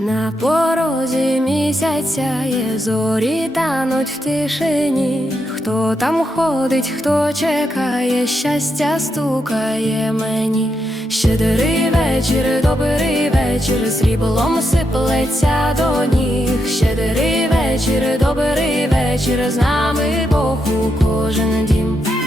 На порозі місяця є зорі тануть в тишині. Хто там ходить, хто чекає, щастя стукає мені. Щедрий вечір, добрий вечір, сріблом сиплеться до ніг. Щедрий вечір, добрий вечір, з нами Бог у кожен дім.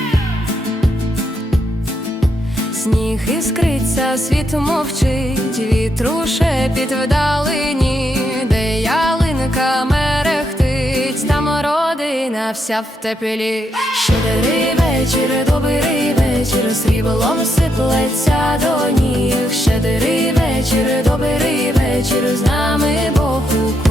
Сніг іскриться, світ мовчить, вітру шепіт вдалині, де ялинка мерехтить, там родина вся в теплі. Щедрий вечір, добрий вечір, сріблом сиплеться до ніг. Щедрий вечір, добрий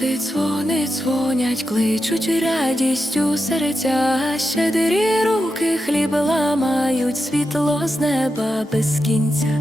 Чути, дзвонить, дзвонять, кличуть радістю серця, щедрі руки хліб ламають, світло з неба без кінця.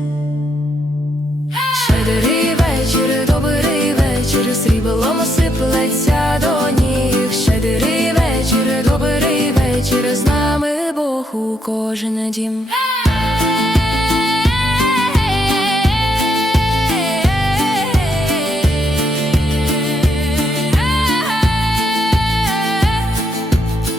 Щедрий вечір, добрий вечір, сріблом сиплеться до ніг. Щедрий вечір, добрий вечір, з нами Бог у кожен дім.